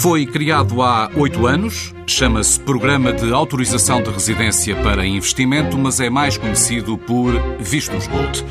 Foi criado há oito anos, chama-se Programa de Autorização de Residência para Investimento, mas é mais conhecido por Vistos Gold.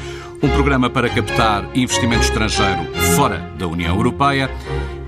Um programa para captar investimento estrangeiro fora da União Europeia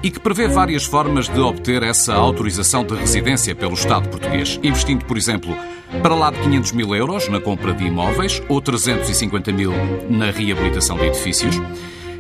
e que prevê várias formas de obter essa autorização de residência pelo Estado português, investindo, por exemplo, para lá de 500 mil euros na compra de imóveis ou 350 mil na reabilitação de edifícios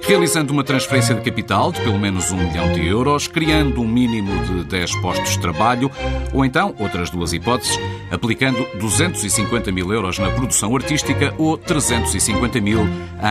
realizando uma transferência de capital de pelo menos um milhão de euros, criando um mínimo de 10 postos de trabalho, ou então, outras duas hipóteses, aplicando 250 mil euros na produção artística ou 350 mil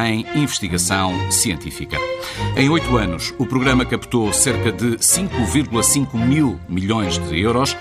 em investigação científica. Em oito anos, o programa captou cerca de 5,5 mil milhões de euros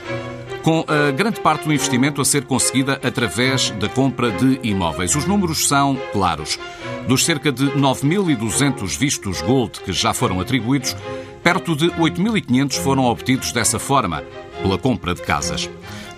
com a grande parte do investimento a ser conseguida através da compra de imóveis. Os números são claros. Dos cerca de 9.200 vistos Gold que já foram atribuídos, perto de 8.500 foram obtidos dessa forma, pela compra de casas.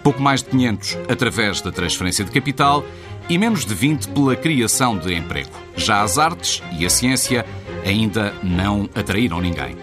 Pouco mais de 500 através da transferência de capital e menos de 20 pela criação de emprego. Já as artes e a ciência ainda não atraíram ninguém.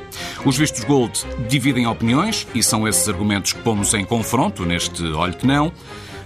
Os vistos Gold dividem opiniões e são esses argumentos que pomos em confronto neste Olho que Não.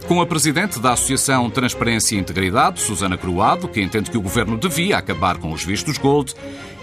Com a presidente da Associação Transparência e Integridade, Susana Croado, que entende que o governo devia acabar com os vistos Gold,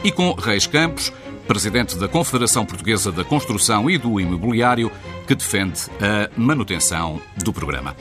e com Reis Campos, presidente da Confederação Portuguesa da Construção e do Imobiliário, que defende a manutenção do programa.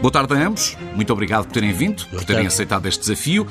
Boa tarde a ambos, muito obrigado por terem vindo, por terem aceitado este desafio.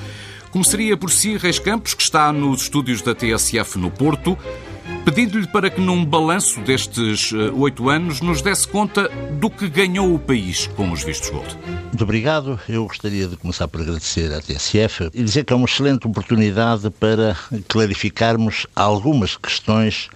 Começaria por si, Reis Campos, que está nos estúdios da TSF no Porto, pedindo-lhe para que, num balanço destes eh, oito anos, nos desse conta do que ganhou o país com os vistos gold. Muito obrigado. Eu gostaria de começar por agradecer à TSF e dizer que é uma excelente oportunidade para clarificarmos algumas questões,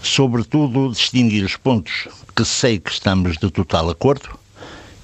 sobretudo distinguir os pontos que sei que estamos de total acordo,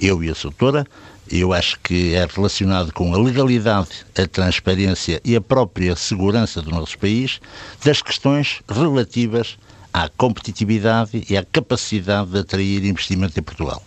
eu e a doutora, eu acho que é relacionado com a legalidade, a transparência e a própria segurança do nosso país, das questões relativas à competitividade e à capacidade de atrair investimento em Portugal.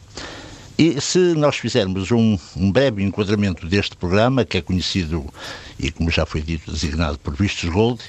E se nós fizermos um, um, breve enquadramento deste programa, que é conhecido e, como já foi dito, designado por Vistos Gold,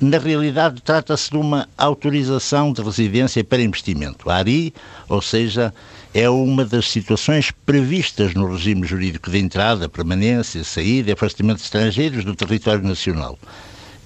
na realidade trata-se de uma autorização de residência para investimento, a ARI, ou seja, é uma das situações previstas no regime jurídico de entrada, permanência, saída e afastamento de estrangeiros do território nacional.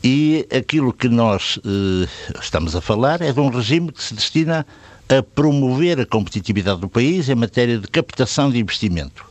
E aquilo que nós eh, estamos a falar é de um regime que se destina a promover a competitividade do país em matéria de captação de investimento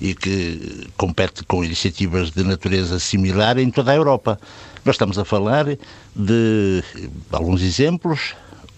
e que compete com iniciativas de natureza similar em toda a Europa. Nós estamos a falar de alguns exemplos,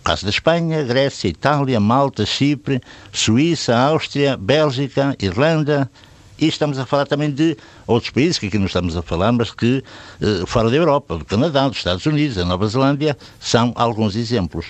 caso da Espanha, Grécia, Itália, Malta, Chipre, Suíça, Áustria, Bélgica, Irlanda, e estamos a falar também de outros países que aqui não estamos a falar, mas que eh, fora da Europa, do Canadá, dos Estados Unidos, da Nova Zelândia, são alguns exemplos.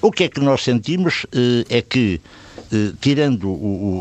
O que é que nós sentimos eh, é que, eh, tirando o,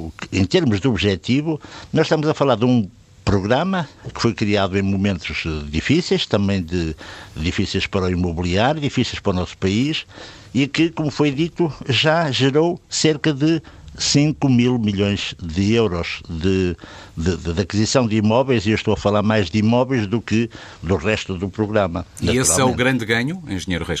o, em termos de objetivo, nós estamos a falar de um programa que foi criado em momentos difíceis, também de, difíceis para o imobiliário, difíceis para o nosso país, e que, como foi dito, já gerou cerca de 5 mil milhões de euros de, de, de, aquisição de imóveis, e eu estou a falar mais de imóveis do que do resto do programa. E esse é o grande ganho, Engenheiro Reis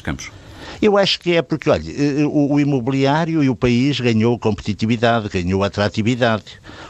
Campos? Eu acho que é porque, olha, eh, o, o imobiliário e o país ganhou competitividade, ganhou atratividade.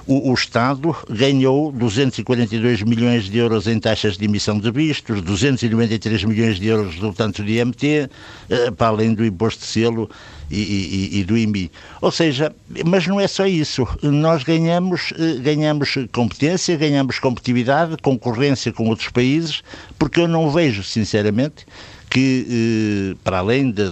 O, o, Estado ganhou 242 milhões de euros em taxas de emissão de vistos, 293 milhões de euros resultantes do IMT, eh, para além do imposto de selo e, e, e, do IMI. Ou seja, mas não é só isso. Nós ganhamos, eh, ganhamos competência, ganhamos competitividade, concorrência com outros países, porque eu não vejo, sinceramente, que, eh, para além de,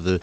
de,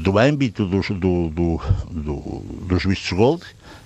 do âmbito dos, do, do, do, dos vistos gold,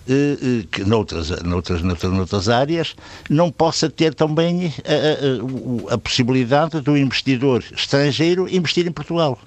eh, eh, que noutras, noutras, noutras, noutras áreas, não possa ter também a, a, a, possibilidade do investidor estrangeiro investir em Portugal.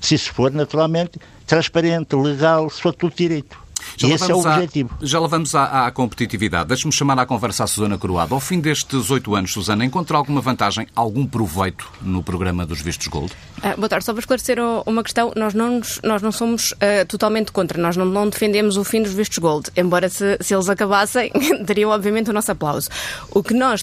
Se isso for, naturalmente, transparente, legal, se for tudo direito. Já esse é o objetivo. já lá vamos à, à competitividade. Deixe-me chamar à conversa a Susana Coroado. Ao fim destes oito anos, Susana, encontra alguma vantagem, algum proveito no programa dos vistos Gold? Ah, boa tarde. Só para esclarecer uma questão, nós não, nós não somos uh, totalmente contra, nós não, não, defendemos o fim dos vistos Gold, embora se, se eles acabassem, teriam obviamente o nosso aplauso. O que nós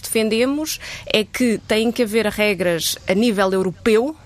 defendemos é que tem que haver regras a nível europeu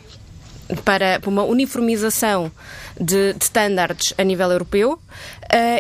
para, para uma uniformização de, standards a nível europeu uh,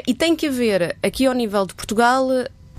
e tem que haver, aqui ao nível de Portugal,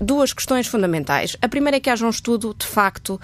duas questões fundamentais. A primeira é que haja um estudo, de facto, uh,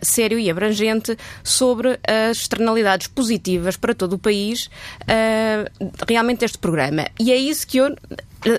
sério e abrangente sobre as externalidades positivas para todo o país uh, realmente deste programa. E é isso que eu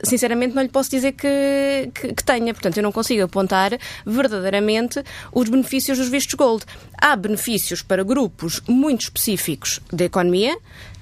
sinceramente não lhe posso dizer que, que, que, tenha. Portanto, eu não consigo apontar verdadeiramente os benefícios dos vistos gold. Há benefícios para grupos muito específicos da economia,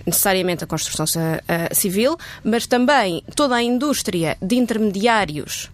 necessariamente a construção uh, civil, mas também toda a indústria de intermediários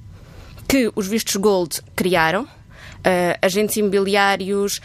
que os vistos gold criaram agentes imobiliários, uh,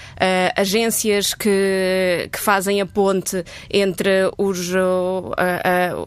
agências que, que fazem a ponte entre os, uh,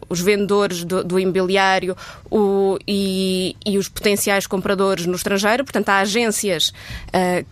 os vendedores do, do imobiliário o, e, e, os potenciais compradores no estrangeiro. Portanto, há agências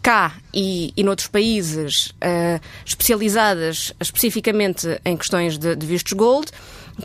cá e, e noutros países especializadas especificamente em questões de, de vistos gold.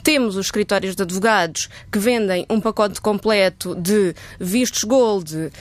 Temos os escritórios de advogados que vendem um pacote completo de vistos gold, uh,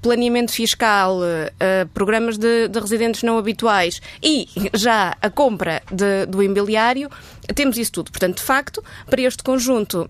planeamento fiscal, uh, programas de, de, residentes não habituais e já a compra de, do imobiliário. Temos isso tudo. Portanto, de facto, para este conjunto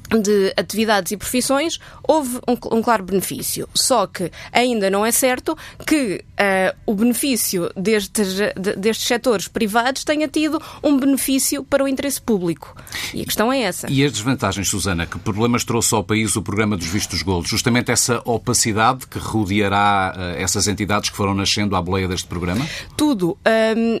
de atividades e profissões, houve um, um, claro benefício. Só que ainda não é certo que uh, o benefício destes, de, destes setores privados tenha tido um benefício para o interesse público. E a questão é essa. E as desvantagens, Susana? Que problemas trouxe ao país o programa dos vistos gold? Justamente essa opacidade que rodeará uh, essas entidades que foram nascendo à boleia deste programa? Tudo. Um,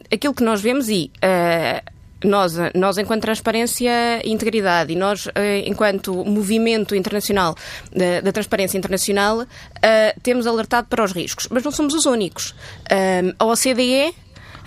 aquilo que nós vemos e. Uh, nós, nós enquanto transparência e integridade e nós, eh, enquanto movimento internacional da, transparência internacional, uh, temos alertado para os riscos. Mas não somos os únicos. Uh, a OCDE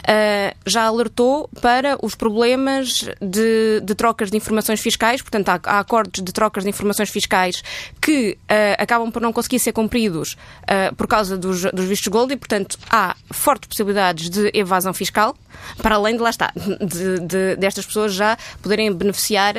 uh, já alertou para os problemas de, de, trocas de informações fiscais, portanto, há, há acordos de trocas de informações fiscais que uh, acabam por não conseguir ser cumpridos uh, por causa dos, dos vistos gold e, portanto, há fortes possibilidades de evasão fiscal, para além de lá está, de, de destas pessoas já poderem beneficiar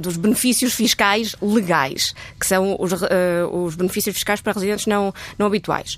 dos benefícios fiscais legais, que são os, uh, os, benefícios fiscais para residentes não, não habituais.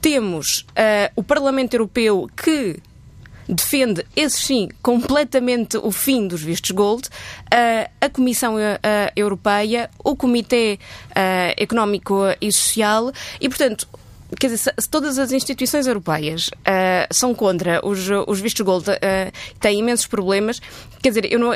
Temos uh, o Parlamento Europeu que defende, esse sim, completamente o fim dos vistos gold, uh, a Comissão Europeia, o Comitê Económico e Social e, portanto, quer dizer, se todas as instituições europeias uh, são contra os, os vistos gold, uh, têm imensos problemas, quer dizer, eu não,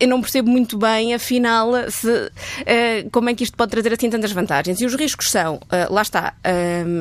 eu não percebo muito bem, afinal, se, uh, como é que isto pode trazer assim tantas vantagens. E os riscos são, lá está,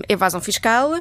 evasão fiscal,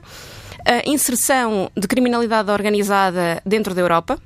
inserção de criminalidade organizada dentro da Europa,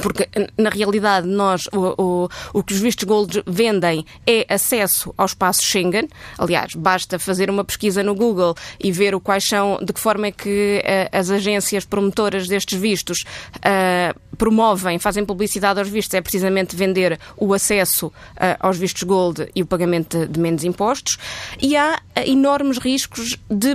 porque na realidade nós o, o, o, que os vistos gold vendem é acesso ao espaço Schengen. Aliás, basta fazer uma pesquisa no Google e ver o quais são, de que forma é que uh, as agências promotoras destes vistos uh, promovem, fazem publicidade aos vistos, é precisamente vender o acesso uh, aos vistos gold e o pagamento de, de menos impostos. E há enormes riscos de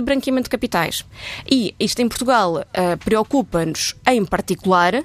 branqueamento de capitais. E isto em Portugal preocupa-nos em particular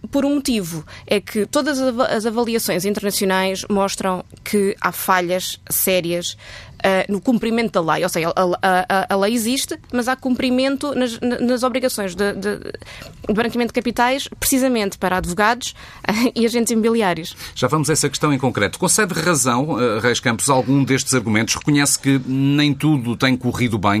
por um motivo. É que todas as avaliações internacionais mostram que há falhas sérias Uh, no cumprimento da lei. Ou seja, a, a, a, lei existe, mas há cumprimento nas, nas obrigações de, de, de branqueamento de capitais, precisamente para advogados uh, e agentes imobiliários. Já vamos a essa questão em concreto. Concede razão, uh, Reis Campos, algum destes argumentos? Reconhece que nem tudo tem corrido bem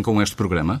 com este programa?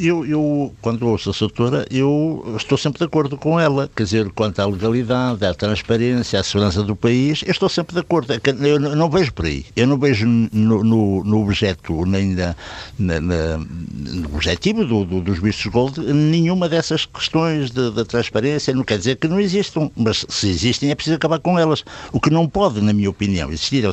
Eu, eu, quando ouço a doutora, eu estou sempre de acordo com ela. Quer dizer, quanto à legalidade, à transparência, à segurança do país, eu estou sempre de acordo. É eu não vejo por aí. Eu não vejo no, no, no objeto, nem na, na, no objetivo do, do, dos vistos gold, nenhuma dessas questões da transparência. Não quer dizer que não existam, mas se existem é preciso acabar com elas. O que não pode, na minha opinião, existir é o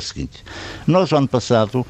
seguinte. Nós, ano passado,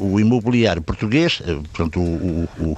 o imobiliário português, eh, portanto, o, o,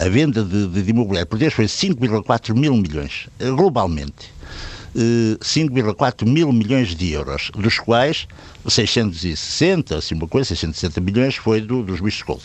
a venda de, de imobiliário português foi 5,4 mil milhões, eh, globalmente. 5,4 mil milhões de euros, dos quais 660, assim uma coisa, 660 milhões foi do, dos vistos gold.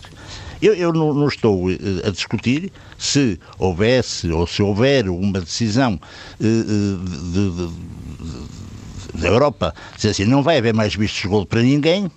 Eu, eu não, não, estou a discutir se houvesse ou se houver uma decisão uh, de, de, de, da Europa, dizer assim, não vai haver mais vistos gold para ninguém,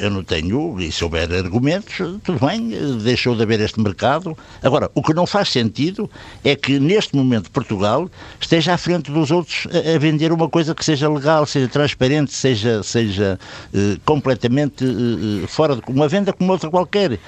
eu não tenho, e se houver argumentos, tudo bem, deixou de haver este mercado. Agora, o que não faz sentido é que neste momento Portugal esteja à frente dos outros a, a vender uma coisa que seja legal, seja transparente, seja, seja uh, completamente uh, fora de uma venda como outra qualquer.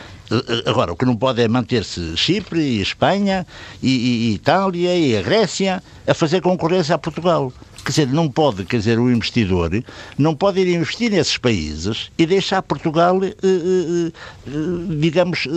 Agora, o que não pode é manter-se Chipre e Espanha e, e Itália e a Grécia a fazer concorrência a Portugal. Quer dizer, não pode, quer dizer, o investidor não pode ir investir nesses países e deixar Portugal, eh, eh, eh, digamos,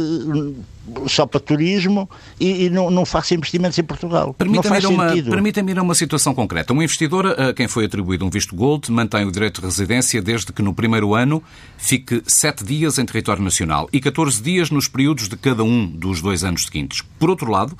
só para turismo e, e não, não, faça investimentos em Portugal. Permita-me ir, uma, permita ir a uma situação concreta. Um investidor a quem foi atribuído um visto gold mantém o direito de residência desde que no primeiro ano fique sete dias em território nacional e 14 dias nos períodos de cada um dos dois anos seguintes. Por outro lado,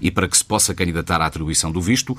e para que se possa candidatar à atribuição do visto,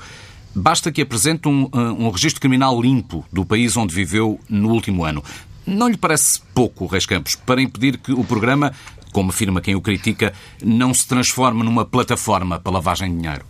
Basta que apresente um, uh, um registro criminal limpo do país onde viveu no último ano. Não lhe parece pouco, Reis Campos, para impedir que o programa, como afirma quem o critica, não se transforme numa plataforma para lavagem de dinheiro?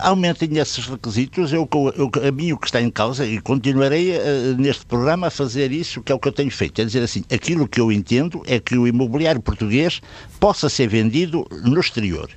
aumentem esses requisitos. Eu, eu, a mim o que está em causa, e continuarei uh, neste programa a fazer isso, que é o que eu tenho feito. É dizer assim, aquilo que eu entendo é que o imobiliário português possa ser vendido no exterior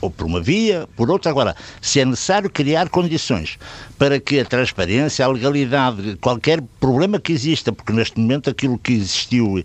ou por uma via, por outra. Agora, se é necessário criar condições para que a transparência, a legalidade, qualquer problema que exista, porque neste momento aquilo que existiu eh,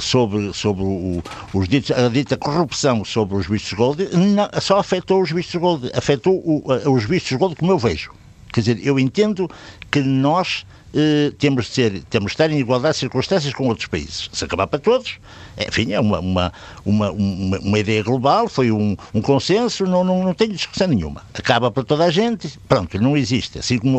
sobre, sobre o, os ditos, a dita corrupção sobre os vistos gold não, só afetou os vistos gold, afetou o, os vistos gold como eu vejo. Quer dizer, eu entendo que nós eh, temos, de temos de estar em igualdade de circunstâncias com outros países. Se acabar para todos, enfim, é uma, uma, uma, uma, uma ideia global, foi um, um consenso, não, não, não tenho discussão nenhuma. Acaba para toda a gente, pronto, não existe. Assim como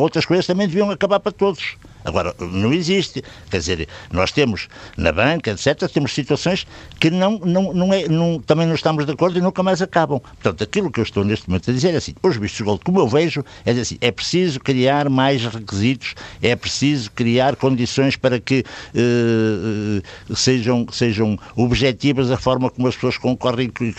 outras coisas também deviam acabar para todos. Agora, não existe. Quer dizer, nós temos na banca, etc., temos situações que não, não, não é, não, também não estamos de acordo e nunca mais acabam. Portanto, aquilo que eu estou neste momento a dizer é assim, os vistos de gold, como eu vejo, é assim, é preciso criar mais requisitos, é preciso criar condições para que eh, eh, sejam, sejam objetivas a forma como as pessoas concorrem que, que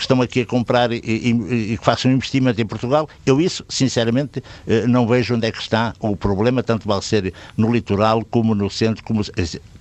estão aqui a comprar e, e, e, que façam investimento em Portugal. Eu isso, sinceramente, eh, não vejo onde é que está o problema, tanto vale ser no litoral como no centro, como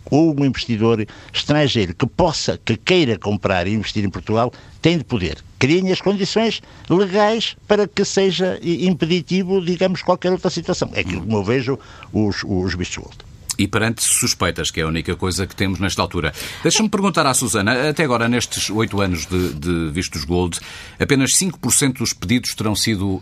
ou um investidor estrangeiro que possa, que queira comprar e investir em Portugal, tem de poder. Criem as condições legais para que seja impeditivo, digamos, qualquer outra situação. É aquilo como eu vejo os, os vistos gold e perante suspeitas, que é a única coisa que temos nesta altura. Deixa-me perguntar à Susana, até agora, nestes oito anos de, de, vistos gold, apenas 5% dos pedidos terão sido uh,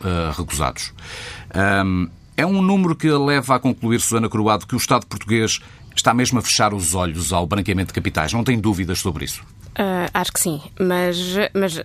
recusados. Um, é um número que leva a concluir, Susana Croado, que o Estado português está mesmo a fechar os olhos ao branqueamento de capitais. Não tem dúvidas sobre isso? Uh, acho que sim, mas, mas uh,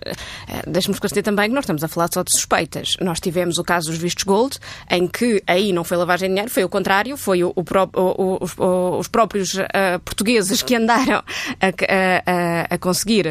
deixe-me esclarecer também que nós estamos a falar só de suspeitas. Nós tivemos o caso dos vistos gold, em que aí não foi lavagem de dinheiro, foi o contrário, foi o, o, o, os, os, próprios uh, portugueses que andaram a, a, a conseguir,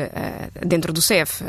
dentro do CEF,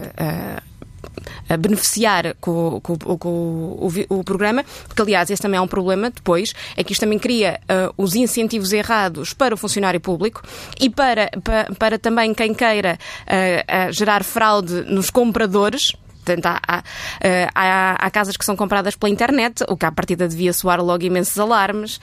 beneficiar com, com, com o, o, programa, porque aliás esse também é um problema depois, é que isto também cria uh, os incentivos errados para o funcionário público e para, para, para também quem queira uh, uh, gerar fraude nos compradores, Portanto, há, há, eh, há, há, casas que são compradas pela internet, o que à partida devia soar logo imensos alarmes.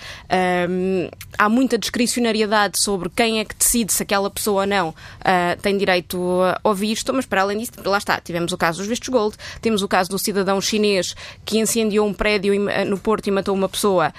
Há muita discricionariedade sobre quem é que decide se aquela pessoa ou não uh, tem direito ao visto, mas para além disso, lá está, tivemos o caso dos vistos gold, temos o caso do cidadão chinês que incendiou um prédio no Porto e matou uma pessoa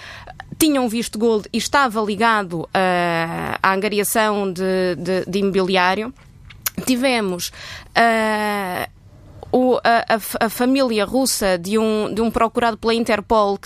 tinha um visto gold e estava ligado uh, à angariação de, de, de imobiliário. Tivemos uh, o, a, a, família russa de um, de um procurado pela Interpol,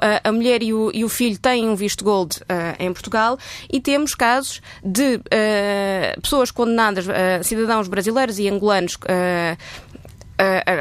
a, a mulher e o, e o, filho têm um visto gold uh, em Portugal, e temos casos de uh, pessoas condenadas, uh, cidadãos brasileiros e angolanos. Uh,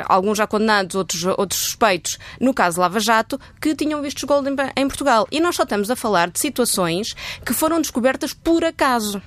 alguns já condenados, outros, outros suspeitos, no caso Lava Jato, que tinham vistos gold em, em Portugal. E nós só estamos a falar de situações que foram descobertas por acaso.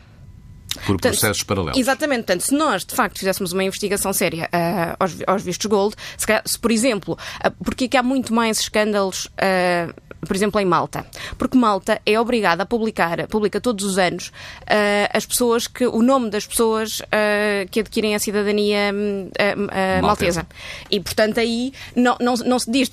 Por processos paralelos. Exatamente. Portanto, se nós, de facto, fizéssemos uma investigação séria uh, aos, aos, vistos gold, se, calhar, se por exemplo, uh, porque é que há muito mais escândalos uh, por exemplo, em Malta. Porque Malta é obrigada a publicar, publica todos os anos, uh, as pessoas que, o nome das pessoas uh, que adquirem a cidadania uh, maltesa. E, portanto, aí não, não, não se diz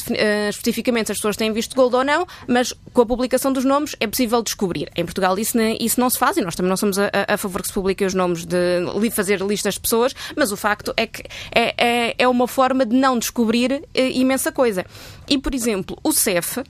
especificamente se as pessoas têm visto gold ou não, mas com a publicação dos nomes é possível descobrir. Em Portugal isso, isso não se faz e nós também não somos a, a favor que se publiquem os nomes de fazer listas de pessoas, mas o facto é que é, é, é uma forma de não descobrir imensa coisa. E, por exemplo, o CEF,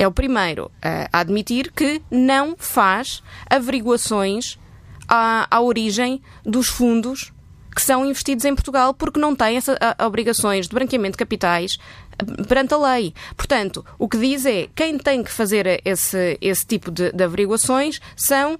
é o primeiro a admitir que não faz averiguações à, à origem dos fundos que são investidos em Portugal porque não têm obrigações de branqueamento de capitais eh, perante a lei. Portanto, o que diz é quem tem que fazer esse, esse tipo de, de averiguações são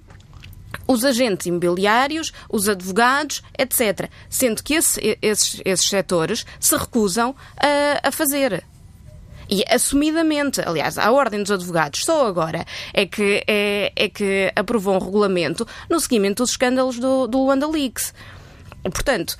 os agentes imobiliários, os advogados, etc. Sendo que esse, esses, esses setores se recusam a, a fazer. E assumidamente, aliás, a Ordem dos Advogados só agora é que, é, é que aprovou um regulamento no seguimento dos escândalos do, do Luanda Leaks. Portanto,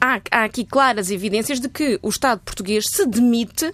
há, há aqui claras evidências de que o Estado português se demite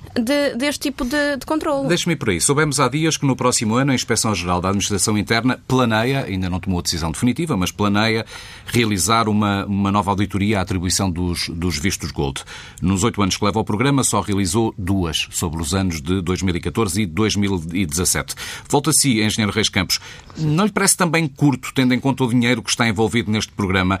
de, deste tipo de, de controle. Deixe-me por aí. Soubemos há dias que no próximo ano a Inspeção-Geral da Administração Interna planeia, ainda não tomou a decisão definitiva, mas planeia realizar uma, uma nova auditoria à atribuição dos, dos vistos Gold. Nos oito anos que leva ao programa, só realizou duas, sobre os anos de 2014 e 2017. Volta a si, Engenheiro Reis Campos. Não lhe parece também curto, tendo em conta o dinheiro que está envolvido neste programa,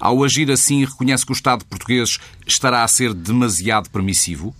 ao agir assim reconhece que o Estado português estará a ser demasiado permissivo?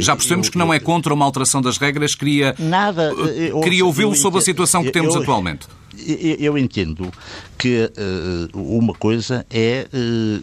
Já percebemos eu, que não é contra uma alteração das regras, queria, nada, eu, queria ouvi-lo sobre a situação que temos atualmente. Eu, entendo que uh, uma coisa é uh,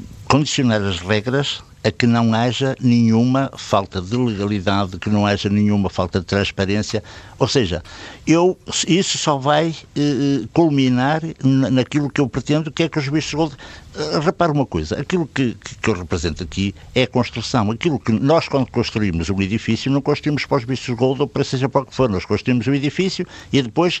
condicionar as regras a que não haja nenhuma falta de legalidade, que não haja nenhuma falta de transparência. Ou seja, eu, isso só vai eh, culminar naquilo que eu pretendo, que é que os bichos gold. Uh, repare uma coisa, aquilo que, que, eu represento aqui é a construção. Aquilo que nós, quando construímos um edifício, não construímos para os bichos gold ou para seja para o que for. Nós construímos um edifício e depois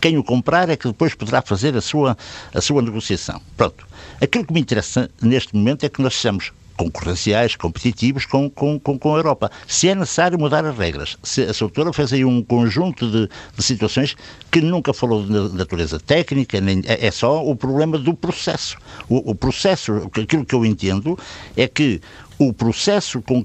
quem o comprar é que depois poderá fazer a sua, a sua negociação. Pronto. Aquilo que me interessa neste momento é que nós sejamos concorrenciais, competitivos com, com, com, com, a Europa. Se é necessário mudar as regras, se a Soutora fez aí um conjunto de, de, situações que nunca falou de natureza técnica, nem, é, é só o problema do processo. O, o processo, aquilo que eu entendo é que o processo com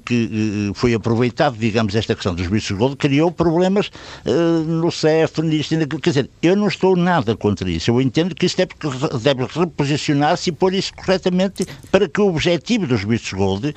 que uh, foi aproveitado, digamos, esta questão dos bichos de gold criou problemas uh, no CEF, nisto. Quer dizer, eu não estou nada contra isso. Eu entendo que isso deve, deve reposicionar-se e pôr isso corretamente para que o objetivo dos bichos de gold,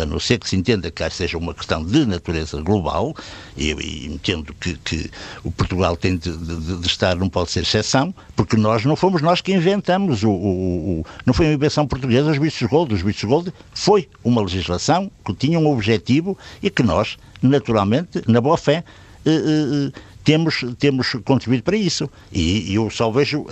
a não ser que se entenda que seja uma questão de natureza global, e eu entendo que, que, o Portugal tem de, de, de, estar, não pode ser exceção, porque nós não fomos nós que inventamos o, o, o não foi uma invenção portuguesa os bichos de gold. Os bichos de gold foi foi uma legislação que tinha um objetivo e que nós, naturalmente, na boa fé, eh, eh, eh temos, temos contribuído para isso. E eu só vejo,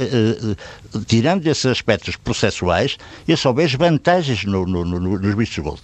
tirando esses aspectos processuais, eu só vejo vantagens no, no, no, nos bichos de gold.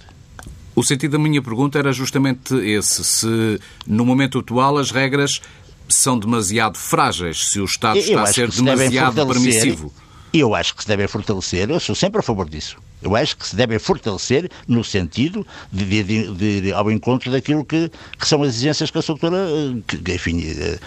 O sentido da minha pergunta era justamente esse: se no momento atual as regras são demasiado frágeis, se o Estado está a ser demasiado permissivo. Eu acho que se devem fortalecer, eu sou sempre a favor disso. Eu acho que se devem fortalecer no sentido de, de, de, de ir ao encontro daquilo que, que, são as exigências que a doutora, eh, que, enfim, eh,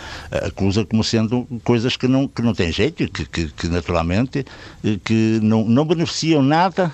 acusa como sendo coisas que não, que não têm jeito, que, que, que naturalmente eh, que não, não beneficiam nada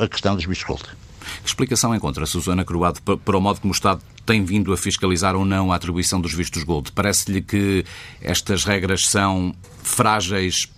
a questão dos bichos Que explicação encontra Susana Croado para o modo como o Estado tem vindo a fiscalizar ou não a atribuição dos vistos gold? Parece-lhe que estas regras são frágeis,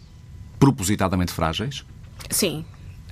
propositadamente frágeis? Sim,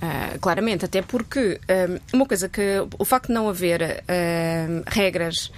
Uh, claramente, até porque uh, uma coisa que o facto de não haver uh, regras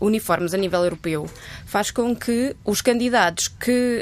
uniformes a nível europeu faz com que os candidatos que,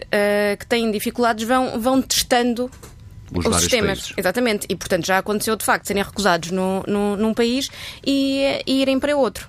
que têm dificuldades vão, vão testando os, os sistemas. Países. Exatamente. E, portanto, já aconteceu de facto serem recusados no, no, num país e, e, irem para outro.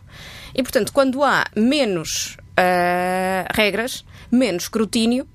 E, portanto, quando há menos regras, menos escrutínio,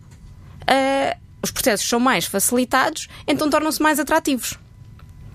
os processos são mais facilitados, então tornam-se mais atrativos.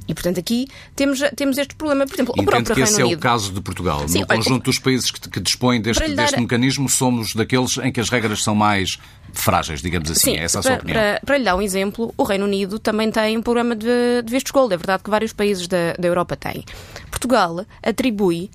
E, portanto, aqui temos, temos este problema. Por exemplo, Entendo o próprio que Reino esse Unido. é o caso de Portugal. Sim, no conjunto dos países que, que dispõem deste, dar... deste mecanismo, somos daqueles em que as regras são mais frágeis, digamos assim. Sim, é essa a para, sua opinião? Para, para, lhe dar um exemplo, o Reino Unido também tem um programa de, de vistos gold. É verdade que vários países da, da Europa têm. Portugal atribui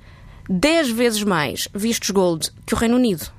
10 vezes mais vistos gold que o Reino Unido.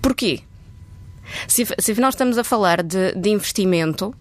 Porquê? Se, se afinal estamos a falar de, de investimento,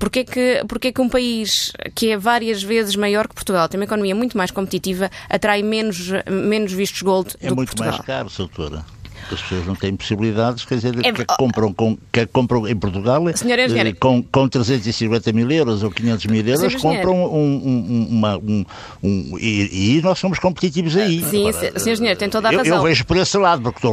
Porquê que, porquê que um país que é várias vezes maior que Portugal, tem uma economia muito mais competitiva, atrai menos, menos vistos gold é do que Portugal? É muito mais caro, doutora as pessoas não têm possibilidades, quer dizer, é, que, compram com, que compram em Portugal senhora, senhora. Eh, com, com 350 mil euros ou 500 mil euros, senhora, compram um, um, uma, um, um e, e, nós somos competitivos aí. Sim, Agora, senhor engenheiro, tem toda a razão. Eu, vejo por esse lado, porque o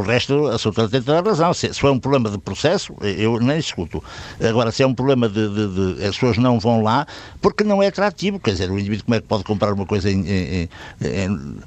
resto, a sua tem toda a razão. Se, se for um problema de processo, eu nem escuto. Agora, se é um problema de, de, de, as pessoas não vão lá, porque não é atrativo, quer dizer, o indivíduo como é que pode comprar uma coisa em, em, em em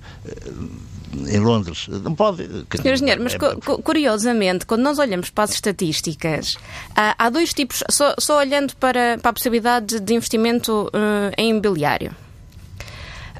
Londres. Não pode. Senhor Engenheiro, mas é... curiosamente, quando nós olhamos para as estatísticas, há, há dois tipos, só, só olhando para, para, a possibilidade de investimento uh, em imobiliário.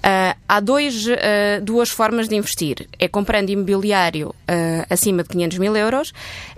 Uh, há dois, uh, duas formas de investir. É comprando imobiliário uh, acima de 500 mil euros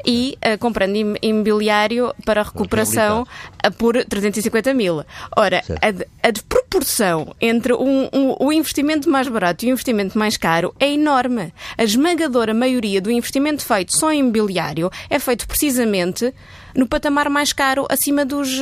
e comprando imobiliário para recuperação por 350 mil. Ora, a, a proporção entre um, um, o investimento mais barato e o investimento mais caro é enorme. A esmagadora maioria do investimento feito só em imobiliário é feito precisamente no patamar mais caro, acima dos,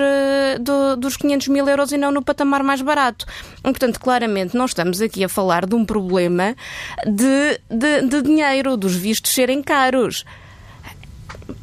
do, dos 500 mil euros e não no patamar mais barato. Portanto, claramente, não estamos aqui a falar de um problema de, de, de dinheiro, dos vistos serem caros.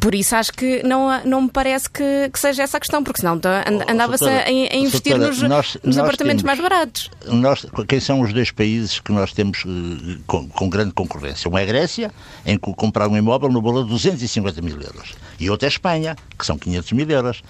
Por isso acho que não, não me parece que, que seja essa a questão, porque senão tá, andava-se a, a, investir nos, nós, nos nós apartamentos temos, mais baratos. Nós, quem são os dois países que nós temos eh, com, com, grande concorrência? Um é a Grécia, em que comprar um imóvel no valor de 250 mil euros. E outro é a Espanha, que são 500 mil euros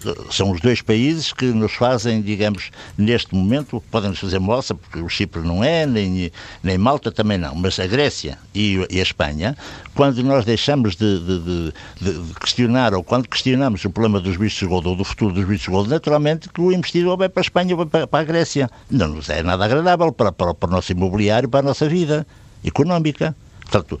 são os dois países que nos fazem, digamos, neste momento, podem-nos fazer moça, porque o Chipre não é, nem, nem Malta também não, mas a Grécia e, e a Espanha, quando nós deixamos de, de, de, de, questionar, ou quando questionamos o problema dos vistos de gold ou do futuro dos vistos de gold, naturalmente que o investidor vai para a Espanha ou vai para, para a Grécia. Não nos é nada agradável para, para, para o nosso imobiliário, para a nossa vida económica. Portanto,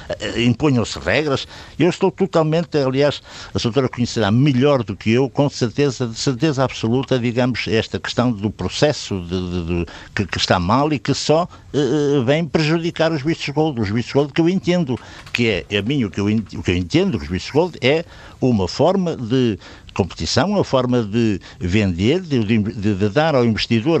eh, imponham-se regras. Eu estou totalmente, aliás, a doutora conhecerá melhor do que eu, com certeza, de certeza absoluta, digamos, esta questão do processo de, de, de, que, que, está mal e que só uh, vem prejudicar os vistos gold. Os vistos gold que eu entendo, que é, a mim o que eu, o que eu entendo, os vistos gold, é uma forma de competição, a forma de vender, de, de, de, dar ao investidor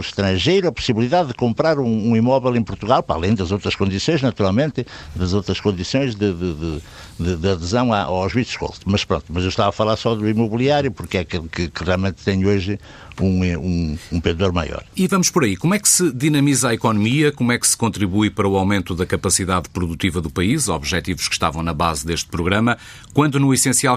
estrangeiro a possibilidade de comprar um, um, imóvel em Portugal, para além das outras condições, naturalmente, das outras condições de, de adesão aos vistos gold. Mas pronto, mas eu estava a falar só do imobiliário, porque é aquele que, que realmente tem hoje um, um, um pendor maior. E vamos por aí. Como é que se dinamiza a economia? Como é que se contribui para o aumento da capacidade produtiva do país? Objetivos que estavam na base deste programa. Quando, no essencial,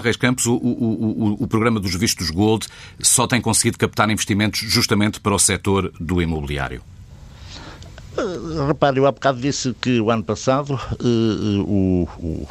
Reis Campos, o, o, o, o programa dos vistos Gold só tem conseguido captar investimentos justamente para o setor do imobiliário? Uh, repare, eu há bocado disse que o ano passado uh, o, o,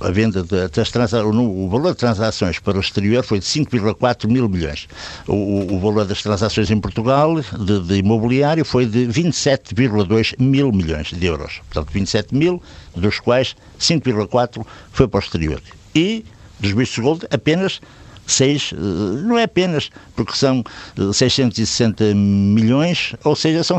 a venda das transações, o valor de transações para o exterior foi de 5,4 mil milhões. O, o, valor das transações em Portugal de, de imobiliário foi de 27,2 mil milhões de euros. Portanto, 27 mil, dos quais 5,4 foi para o exterior. E dos vistos gold apenas 6, eh, não é apenas, porque são 660 eh, milhões, ou seja, são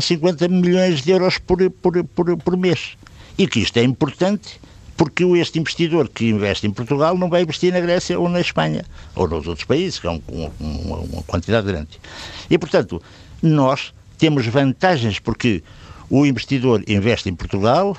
50 milhões de euros por, por, por, por mês. E que isto é importante porque este investidor que investe em Portugal não vai investir na Grécia ou na Espanha, ou nos outros países, que é um, um, uma quantidade grande. E, portanto, nós temos vantagens porque o investidor investe em Portugal,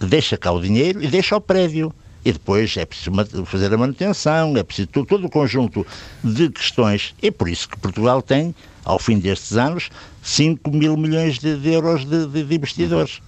deixa cá o dinheiro e deixa o prédio. E depois é preciso fazer a manutenção, é preciso todo, todo o conjunto de questões. É por isso que Portugal tem, ao fim destes anos, 5 mil milhões de, de euros de, de, de investidores.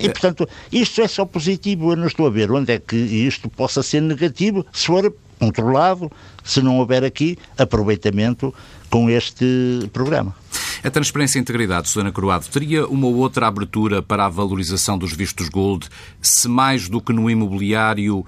E, portanto, isto é só positivo. Eu não estou a ver onde é que isto possa ser negativo, se for controlado, se não houver aqui aproveitamento com este programa. A transparência e integridade, Susana Croado, teria uma outra abertura para a valorização dos vistos gold se mais do que no imobiliário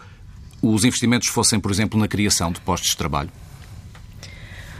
os investimentos fossem, por exemplo, na criação de postos de trabalho?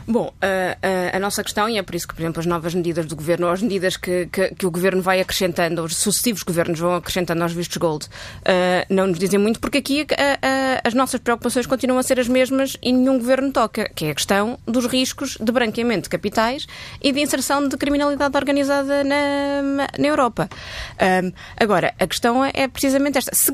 Bom, a, a, a, nossa questão, e é por isso que, por exemplo, as novas medidas do Governo, ou as medidas que, que, que o Governo vai acrescentando, os sucessivos governos vão acrescentando aos vistos gold, uh, não nos dizem muito, porque aqui a, as nossas preocupações continuam a ser as mesmas e nenhum Governo toca, que é a questão dos riscos de branqueamento de capitais e de inserção de criminalidade organizada na, na Europa. Uh, agora, a questão é precisamente esta. Se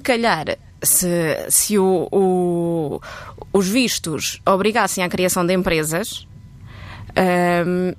calhar se, se o, o, os vistos obrigassem à criação de empresas, um,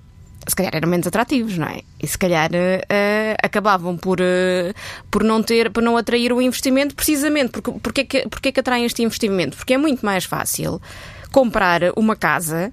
se calhar eram menos atrativos, não é? E se calhar uh, acabavam por, uh, por, não ter, por não atrair o investimento, precisamente porque, porque, é que, porque é que atraem este investimento? Porque é muito mais fácil comprar uma casa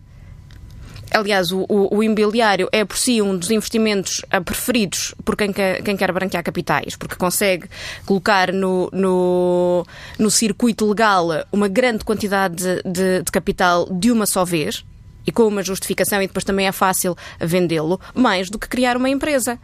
Aliás, o, o, o, imobiliário é por si um dos investimentos ah, preferidos por quem quer, quem quer branquear capitais, porque consegue colocar no, no, no circuito legal uma grande quantidade de, de, de capital de uma só vez e com uma justificação, e depois também é fácil vendê-lo, mais do que criar uma empresa.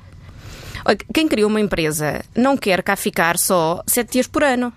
Quem cria uma empresa não quer cá ficar só sete dias por ano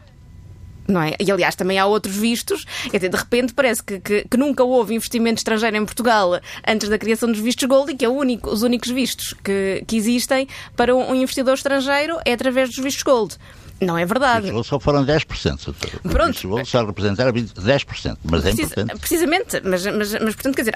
não é? E aliás, também há outros vistos. Até de repente parece que, que, que, nunca houve investimento estrangeiro em Portugal antes da criação dos vistos Gold e que é único, os únicos vistos que, que existem para um investidor estrangeiro é através dos vistos Gold. Não é verdade. Os só foram 10%. Pronto. Os só representaram 10%, mas é importante. Precisamente, mas, mas, mas portanto, quer dizer,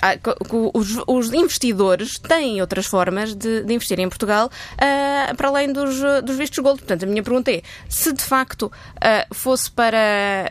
os, os investidores têm outras formas de, de investir em Portugal uh, para além dos, dos vistos gold. Portanto, a minha pergunta é, se de facto uh, fosse para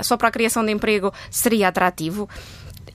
uh, só para a criação de emprego, seria atrativo?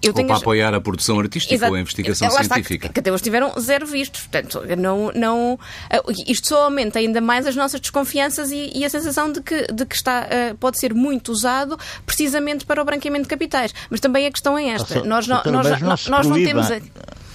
Eu ou para apoiar a produção artística Exato. ou a investigação Lá científica. Está, que até hoje tiveram zero vistos. Portanto, não, não, eh, isto só aumenta ainda mais as nossas desconfianças e, e a sensação de que, de que está, uh, pode ser muito usado precisamente para o branqueamento de capitais. Mas também a questão é esta. nós, não, nós, nós, nós não temos. A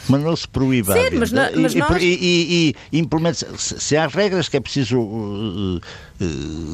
mas não se proíba Sim, mas, não, mas e, nós... e, e, e se, se há regras que é preciso uh, uh,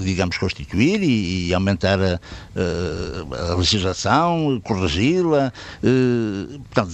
digamos constituir e, aumentar a, uh, a legislação corrigi-la uh, portanto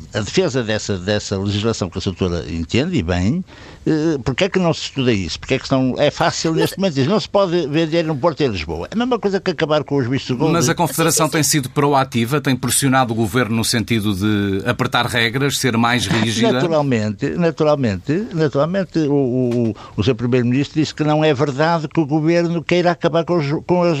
a defesa dessa, dessa legislação que a doutora entende e bem, eh, porque é que não se estuda isso? Porque é que não, é fácil neste momento dizer, não se pode vender no Porto e em Lisboa. É a mesma coisa que acabar com os vistos de. Mas a Confederação tem sido proativa, tem pressionado o Governo no sentido de apertar regras, ser mais rígida? Naturalmente, naturalmente, naturalmente o, o, o seu Primeiro-Ministro disse que não é verdade que o Governo queira acabar com, os, com as,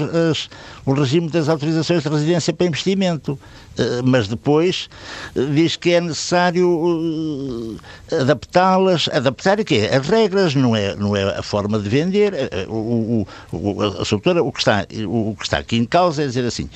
as, o regime das autorizações de residência para investimento. Eh, mas depois eh, diz que é necessário eh, adaptá-las, adaptar o quê? As regras, não é, não é a forma de vender. O, o, a doutora, o que, está, o que está aqui em causa é dizer assim,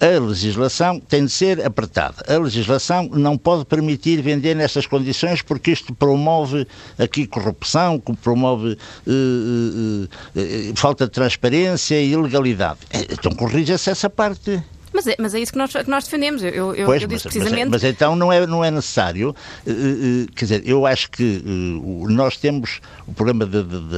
a legislação tem de ser apertada. A legislação não pode permitir vender nessas condições porque isto promove aqui corrupção, promove uh, uh, uh, falta de transparência e ilegalidade. Então corrija-se essa parte. Mas é, mas é isso que nós, que nós defendemos. Eu, eu, pois, eu disse mas, precisamente. Mas, mas, então não é, não é necessário. Uh, uh, quer dizer, eu acho que uh, nós temos o problema de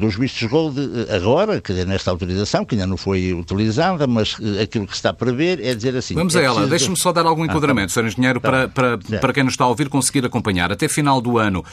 dos vistos gold agora, quer dizer, nesta autorização, que ainda não foi utilizada, mas eh, aquilo que se está a prever é dizer assim... Vamos é a ela, preciso... deixe-me só dar algum enquadramento, ah, tá. Sr. Engenheiro, tá. para, para, é. para quem nos está a ouvir conseguir acompanhar. Até final do ano,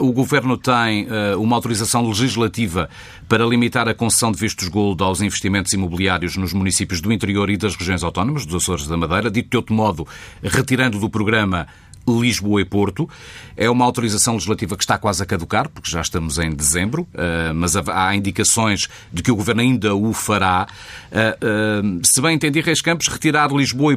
o Governo tem uma autorização legislativa para limitar a concessão de vistos gold aos investimentos imobiliários nos municípios do interior e das regiões autónomas, dos Açores da Madeira, dito de outro modo, retirando do programa Lisboa e Porto. É uma autorização legislativa que está quase a caducar, porque já estamos em dezembro, eh, mas há indicações de que o Governo ainda o fará. Eh, eh, se bem entendi, Reis Campos, retirar Lisboa e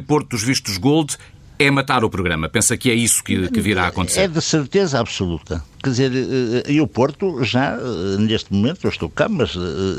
Porto dos vistos Gold é matar o programa. Pensa que é isso que, que virá a acontecer? É de certeza absoluta. Quer dizer, eh, eh, e o Porto já, eh, neste momento, eu estou cá, mas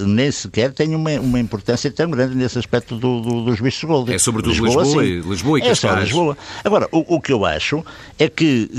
nem sequer tem uma, uma importância tão grande nesse aspecto do, do, dos bichos gold. É sobretudo Lisboa, Lisboa, e, Lisboa e É só Lisboa. Agora, o, o, que eu acho é que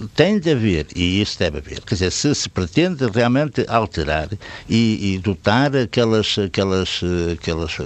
eh, tem de haver, e isso deve haver, quer dizer, se se pretende realmente alterar e, e dotar aquelas, aquelas, aquelas,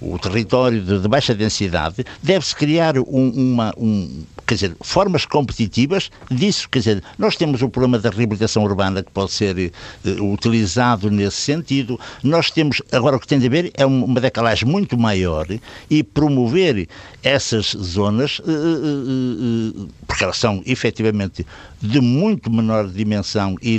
o território de, de baixa densidade, deve-se criar um, uma, um, quer dizer, formas competitivas disso, quer dizer, nós temos o problema problema da reabilitação urbana que pode ser uh, utilizado nesse sentido. Nós temos, agora o que tem de haver é uma decalagem muito maior e promover essas zonas, uh, porque elas são efetivamente de muito menor dimensão e,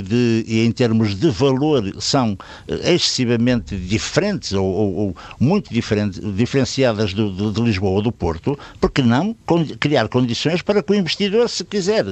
de, e em termos de valor são excessivamente diferentes ou, ou, ou muito diferente, diferenciadas do, do, de Lisboa ou do Porto, porque não criar condições para que o investidor, se quiser,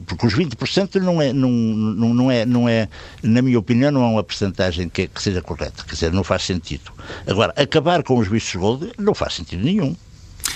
porque os 20% não é, não, não, é, não é, na minha opinião, não é uma percentagem que, que seja correta, quer dizer, não faz sentido. Agora, acabar com os vistos gold não faz sentido nenhum.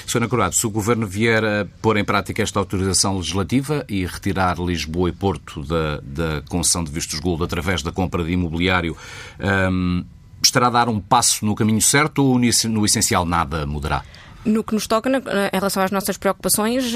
Sra. Curado, se o Governo vier a pôr em prática esta autorização legislativa e retirar Lisboa e Porto da, da concessão de vistos gold através da compra de imobiliário, um, estará a dar um passo no caminho certo ou no essencial nada mudará? No que nos toca, em relação às nossas preocupações,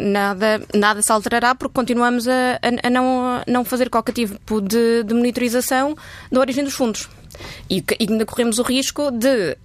nada, nada se alterará porque continuamos a, a não, não fazer qualquer tipo de, de monitorização da origem dos fundos. E, e ainda corremos o risco de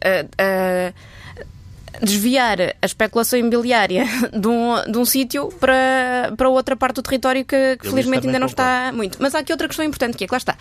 desviar a especulação imobiliária de um, de um sítio para, para outra parte do território que, que felizmente ainda não está muito. Mas há aqui outra questão importante que é que lá está.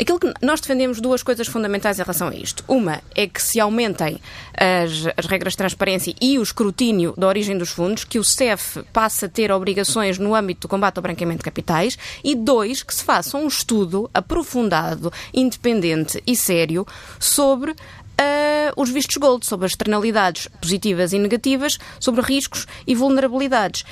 Aquilo que nós defendemos duas coisas fundamentais em relação a isto. Uma é que se aumentem as, as regras de transparência e o escrutínio da origem dos fundos, que o CEF passe a ter obrigações no âmbito do combate ao branqueamento de capitais. E dois, que se faça um estudo aprofundado, independente e sério sobre uh, os vistos gold, sobre as externalidades positivas e negativas, sobre riscos e vulnerabilidades.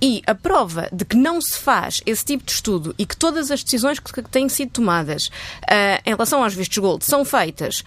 E a prova de que não se faz esse tipo de estudo e que todas as decisões que têm sido tomadas uh, em relação aos vistos gold são feitas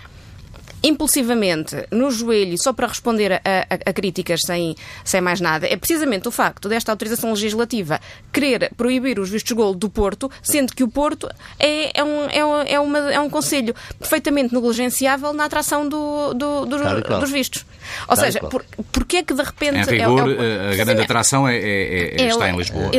impulsivamente no joelho só para responder a, a, a, críticas sem, sem mais nada é precisamente o facto desta autorização legislativa querer proibir os vistos gold do Porto, sendo que o Porto é, é, um, é, é, uma, é um conselho perfeitamente negligenciável na atração do, do, do, claro, dos vistos. Ou seja, por, porque é que de repente. Em rigor, é, é, a grande atração é, é, é está em Lisboa.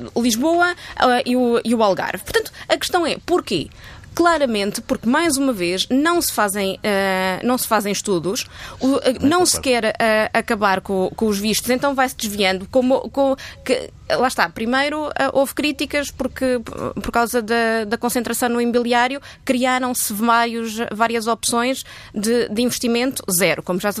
Lisboa uh, e, o, e o Algarve. Portanto, a questão é porquê? Claramente porque mais uma vez não se fazem uh, não se fazem estudos o, uh, não se quer uh, acabar com, com, os vistos. Então vai se desviando como com, que, lá está primeiro houve críticas porque por causa da, da concentração no imobiliário criaram-se vários várias opções de, de, investimento zero como já se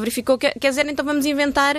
verificou. Quer dizer então vamos inventar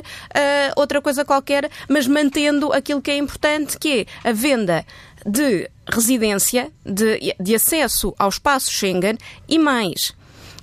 outra coisa qualquer mas mantendo aquilo que é importante que é a venda de residência, de, de acesso ao espaço Schengen e mais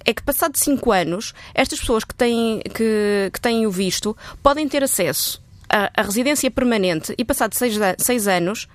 é que, passado cinco anos, estas pessoas que têm, que, que têm o visto podem ter acesso à, residência permanente e, passado seis, seis anos,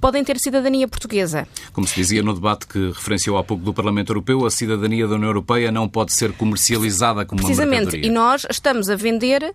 podem ter cidadania portuguesa. Como se dizia no debate que referenciou há pouco do Parlamento Europeu, a cidadania da União Europeia não pode ser comercializada como Precisamente, uma mercadoria. e nós estamos a vender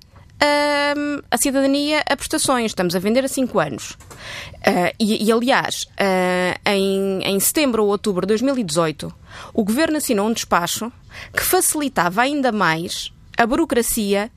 a cidadania a prestações. Estamos a vender a 5 anos. Uh, e, e, aliás, uh, em, em setembro ou outubro de 2018, o Governo assinou um despacho que facilitava ainda mais a burocracia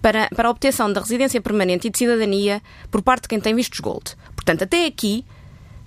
para, para a obtenção da residência permanente e de cidadania por parte de quem tem vistos gold. Portanto, até aqui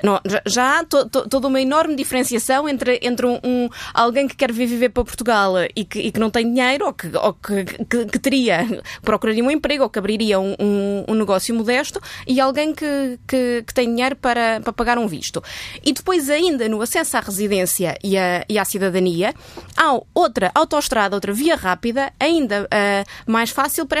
não, já há to, to, toda uma enorme diferenciação entre, entre um, um, alguém que quer vir viver para Portugal e que, e que não tem dinheiro ou, que, ou que, que, que teria, procuraria um emprego ou que abriria um, um, um negócio modesto e alguém que, que, que, tem dinheiro para, para pagar um visto. E depois, ainda no acesso à residência e, a, e à cidadania, há outra autoestrada, outra via rápida, ainda uh, mais fácil para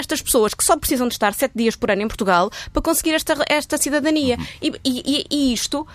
estas pessoas que só precisam de estar sete dias por ano em Portugal para conseguir esta, esta cidadania. E, e, e isto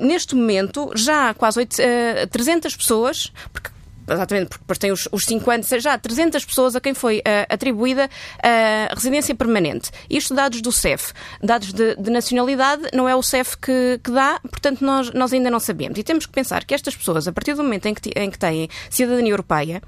Neste momento, já há quase 8, uh, 300 pessoas, porque exatamente, porque depois tem os, os 5 anos, já 300 pessoas a quem foi uh, atribuída uh, residência permanente. Isto dados do CEF. Dados de, de nacionalidade não é o CEF que, que, dá, portanto nós, nós ainda não sabemos. E temos que pensar que estas pessoas, a partir do momento em que, em que têm cidadania europeia,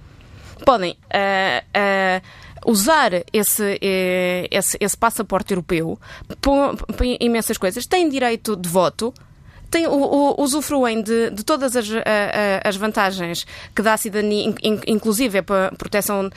podem uh, usar esse, esse, esse passaporte europeu para imensas coisas, têm direito de voto, tem, o, o, usufruem de, de todas as, as vantagens que dá a cidadania, inclusive para proteção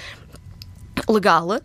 legal.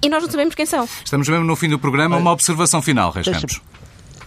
E nós não sabemos quem são. Estamos mesmo no fim do programa. Uma observação final, Reis Campos.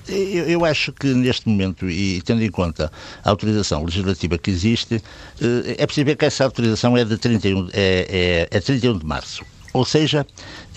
Eu, eu, acho que neste momento, e tendo em conta a autorização legislativa que existe, eh, é preciso ver que essa autorização é de 31, é, é, é 31 de março. Ou seja,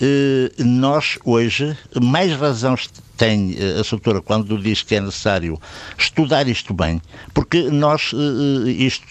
eh, nós hoje, mais razões tem a doutora quando diz que é necessário estudar isto bem, porque nós isto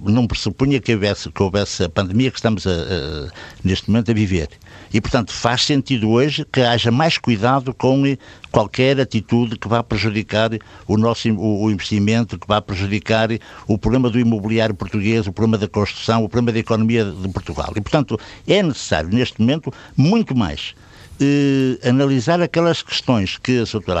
não pressupunha que houvesse, que houvesse a pandemia que estamos a, a, neste momento a viver. E, portanto, faz sentido hoje que haja mais cuidado com qualquer atitude que vá prejudicar o nosso o, investimento, que vá prejudicar o problema do imobiliário português, o problema da construção, o problema da economia de Portugal. E, portanto, é necessário, neste momento, muito mais eh, analisar aquelas questões que a doutora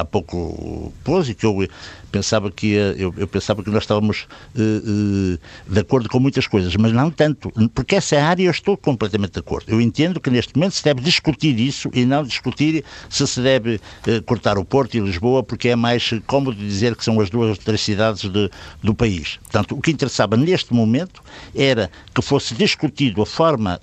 há pouco pôs e que eu pensava que ia, eu, eu, pensava que nós estávamos uh, uh, de acordo com muitas coisas, mas não tanto, porque essa área eu estou completamente de acordo. Eu entendo que neste momento se deve discutir isso e não discutir se se deve uh, cortar o Porto e Lisboa, porque é mais cómodo dizer que são as duas outras cidades de, do país. Portanto, o que interessava neste momento era que fosse discutido a forma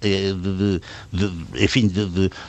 de, de, enfim,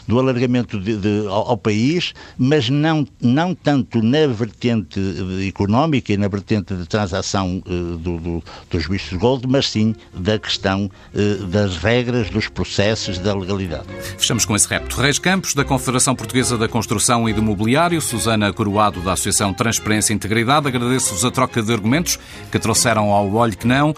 do alargamento ao, ao, país, mas não, não tanto na vertente económica económica e na vertente de transação uh, do, do, dos vistos gold, mas sim da questão uh, das regras, dos processos, da legalidade. Fechamos com esse repto. Reis Campos, da Confederação Portuguesa da Construção e do Mobiliário, Susana Coroado, da Associação Transparência e Integridade, agradeço-vos a troca de argumentos que trouxeram ao olho que não,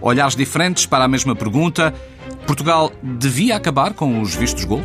olhares diferentes para a mesma pergunta. Portugal devia acabar com os vistos gold?